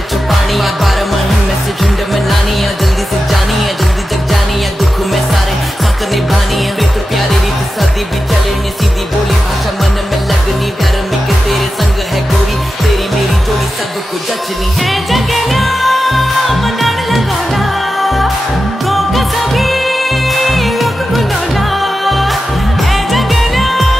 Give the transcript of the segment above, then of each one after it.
में छुपानी है बारह महीने से झुंड में लानी है जल्दी से जानी है जल्दी तक जानी है दुख में सारे साथ निभानी है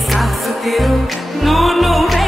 cansaço teu nono